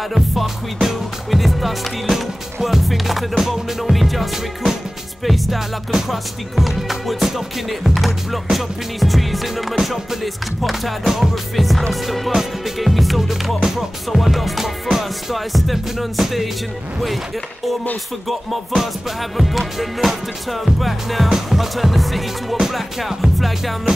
How the fuck we do with this dusty loop. Work fingers to the bone and only just recoup. Spaced out like a crusty group. Wood stocking it, wood block chopping these trees in the metropolis. Popped out the orifice, lost the bus. They gave me soda pop props, so I lost my first. Started stepping on stage and wait, it almost forgot my verse, but haven't got the nerve to turn back now. I turn the city to a blackout, flag down the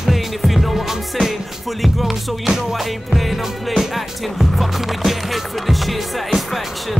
plane if you know what I'm. Fully grown, so you know I ain't playing, I'm play acting. Fucking with your head for the sheer satisfaction.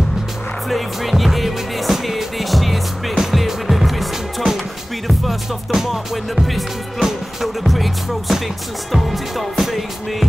Flavor in your ear with this here, this year spit clear with the crystal tone. Be the first off the mark when the pistols blow. Though the critics throw sticks and stones, it don't faze me.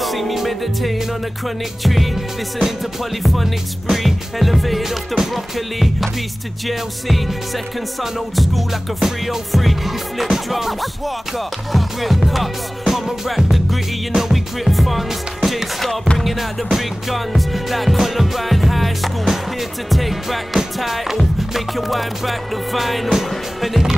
See me meditating on a chronic tree, listening to polyphonic spree. Elevated off the broccoli, peace to JLC. Second son, old school like a 303. We flip drums, Walker, grip cuts. I'ma rap the gritty, you know we grip funds. J Star bringing out the big guns, like Columbine High School. Here to take back the title, make you wind back the vinyl. And any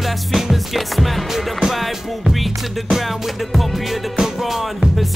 blasphemers get smacked with a Bible, beat to the ground with a copy of the.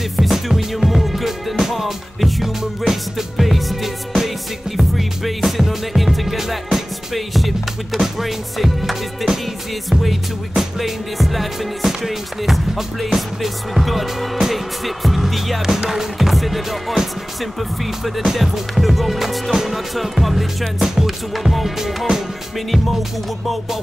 If it's doing you more good than harm. The human race debased, it's basically free basing on the intergalactic spaceship with the brain sick. Is the easiest way to explain this life and its strangeness. I blaze bliss with God, take sips with Diablo and consider the odds. Sympathy for the devil, the rolling stone. I turn public transport to a mobile home. Mini mogul with mobile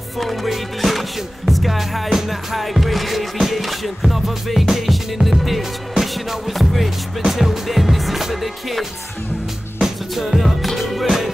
phone radiation. Sky high on that high grade aviation. Another vacation in the I was rich, but till then, this is for the kids. So turn it up to the red.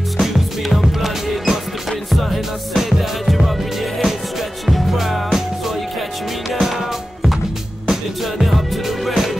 Excuse me, I'm blinded. Must have been something I said that had you up in your head, scratching the crowd. So you catching me now? Then turn it up to the red.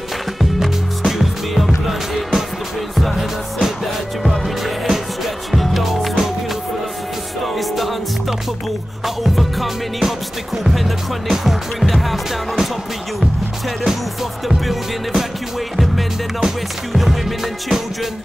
Excuse me, I'm blinded. Must have been something I said that had you up in your head, scratching your dome. Smoking a philosopher's stone. It's the unstoppable. I overcome any obstacle. Pen the chronicle, bring the house down on top of you. Tear the roof off the building, evacuate the men, then I'll rescue the women and children.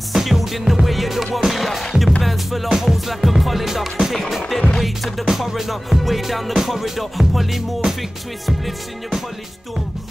Skilled in the way of the warrior. Your plans full of holes like a colander. Take the dead weight to the coroner. Way down the corridor. Polymorphic twist spliffs in your college dorm.